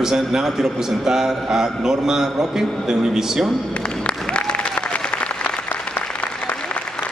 present, now quiero presentar a Norma Roque de Univision.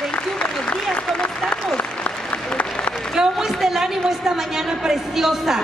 Thank you, buenos días, ¿cómo estamos? ¿Cómo está el ánimo esta mañana preciosa?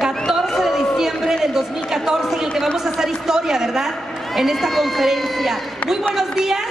14 de diciembre del 2014 en el que vamos a hacer historia, ¿verdad? En esta conferencia. Muy buenos días.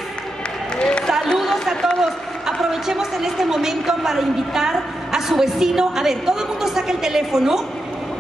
Saludos a todos. Aprovechemos en este momento para invitar a su vecino. A ver, todo el mundo saca el teléfono,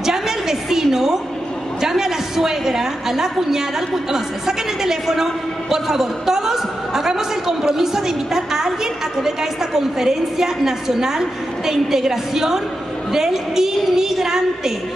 llame al vecino, llame a la suegra, a la cuñada, al cu- vamos, saquen el teléfono, por favor, todos hagamos el compromiso de invitar a alguien a que venga a esta conferencia nacional de integración del inmigrante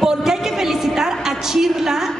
porque hay que felicitar a Chirla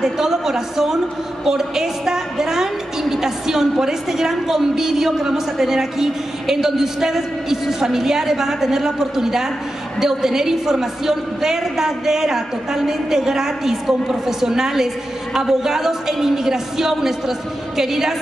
de todo corazón por esta gran invitación, por este gran convivio que vamos a tener aquí, en donde ustedes y sus familiares van a tener la oportunidad de obtener información verdadera, totalmente gratis, con profesionales, abogados en inmigración, nuestras queridas,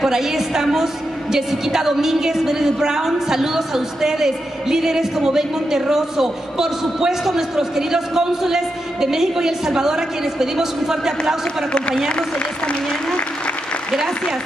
por ahí estamos. Jessiquita Domínguez, Meredith Brown, saludos a ustedes, líderes como Ben Monterroso, por supuesto nuestros queridos cónsules de México y El Salvador, a quienes pedimos un fuerte aplauso por acompañarnos en esta mañana. Gracias.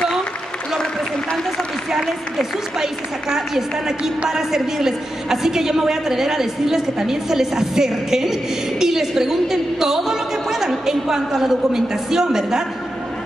Son los representantes oficiales de sus países acá y están aquí para servirles. Así que yo me voy a atrever a decirles que también se les acerquen y les pregunten todo lo que puedan en cuanto a la documentación, ¿verdad?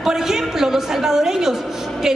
Por ejemplo, los salvadoreños que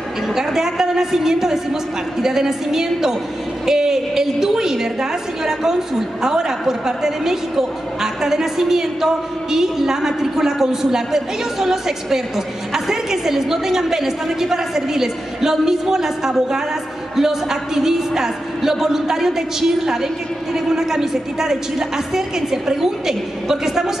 en lugar de acta de nacimiento decimos partida de nacimiento. Eh, el DUI, ¿verdad, señora cónsul? Ahora, por parte de México, acta de nacimiento y la matrícula consular. Pero ellos son los expertos. Acérquense, les no tengan pena, están aquí para servirles. Lo mismo las abogadas, los activistas, los voluntarios de Chirla. Ven que tienen una camisetita de Chirla. Acérquense, pregunten, porque estamos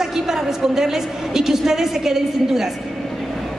aquí para responderles y que ustedes se queden sin dudas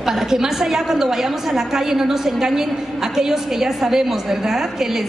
para que más allá cuando vayamos a la calle no nos engañen aquellos que ya sabemos, ¿verdad? Que les,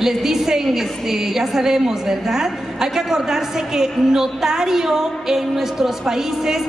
les dicen, este, ya sabemos, ¿verdad? Hay que acordarse que notario en nuestros países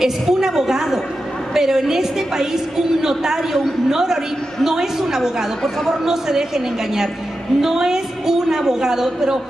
es un abogado, pero en este país un notario, un notary, no es un abogado. Por favor, no se dejen engañar. No es un abogado, pero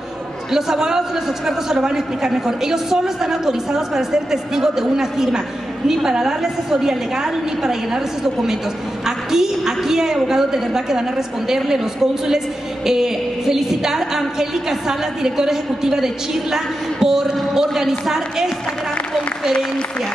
los abogados y los expertos se lo van a explicar mejor. Ellos solo están autorizados para ser testigos de una firma, ni para darle asesoría legal, ni para llenar esos documentos. Aquí, aquí hay abogados de verdad que van a responderle, los cónsules. Eh, felicitar a Angélica Salas, directora ejecutiva de Chirla, por organizar esta gran conferencia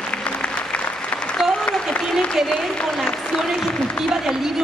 todo lo que tiene que ver con la acción ejecutiva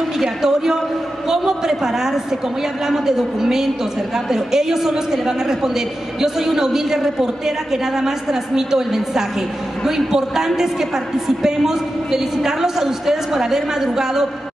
migratorio, cómo prepararse, como ya hablamos de documentos, ¿verdad? Pero ellos son los que le van a responder. Yo soy una humilde reportera que nada más transmito el mensaje. Lo importante es que participemos, felicitarlos a ustedes por haber madrugado